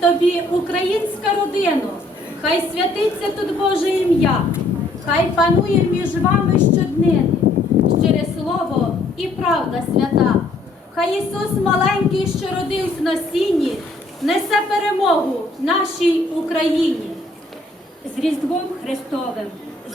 тобі українська родина, хай святиться тут Боже ім'я, хай панує між вами щоднини, щире слово і правда свята. Хай Ісус маленький, що родився на сіні, несе перемогу нашій Україні. з Різдвом Христовим,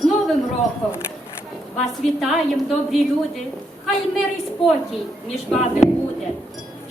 з Новим роком. Вас вітаєм, добрі люди, хай мир і спокій між вами буде.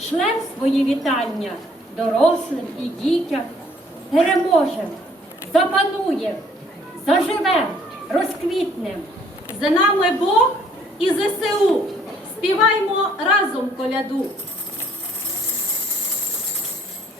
Шлем свої вітання дорослим і дітям. Переможем, запануєм, заживем, розквітнем. За нами Бог і ЗСУ. Співаймо разом коляду.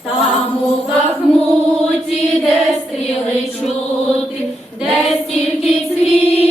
Там у Бахмуті, де стріли чути, де стільки цвіту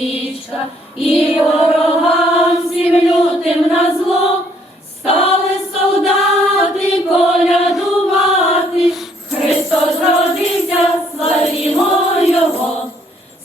свічка, і ворогам всім лютим на зло, стали солдати колядувати, Христос родився, славімо Його,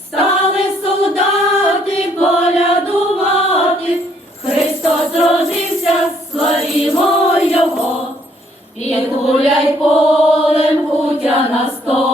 стали солдати колядувати, Христос родився, славімо Його. Підгуляй полем путя на столі,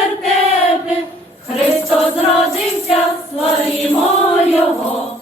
вертепи, Христос родився, славімо Його.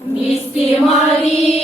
В місті Марії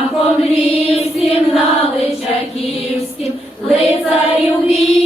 замком лісім на Личаківським лицарів військо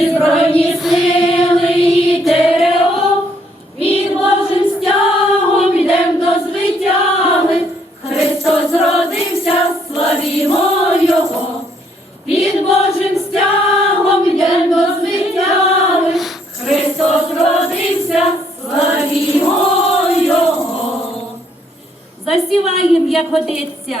Засіваєм, як годиться,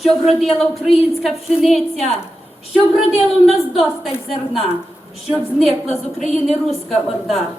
щоб родила українська пшениця, щоб родила в нас досталь зерна, щоб зникла з України руська орда.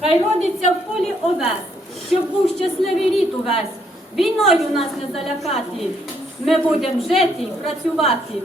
Хай родиться в полі овес, щоб був щасливий рід увесь. Війною нас не залякати. Ми будемо жити працювати.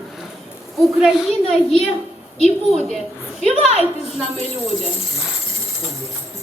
Україна є і буде. Співайте з нами, люди.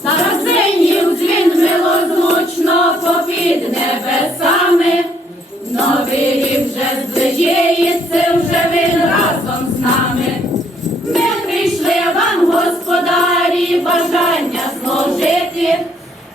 Заразенів дзвін милозвучно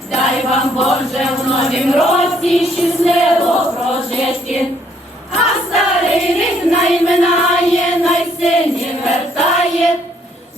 Дай вам, Боже, в новім році щасливо прожити. А старий рік найминає, найсильні верта.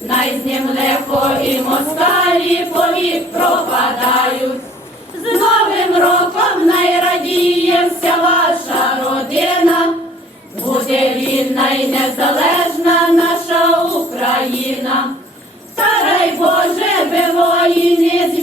най з ним легко і москалі повік пропадають. З Новим роком найрадіє вся ваша родина. Буде вільна і незалежна наша Україна. Та дай Боже, би воїни з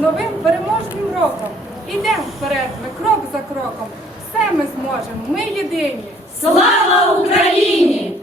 новим переможним роком. Ідемо вперед, ми крок за кроком. Все ми зможемо, ми єдині. Слава Україні!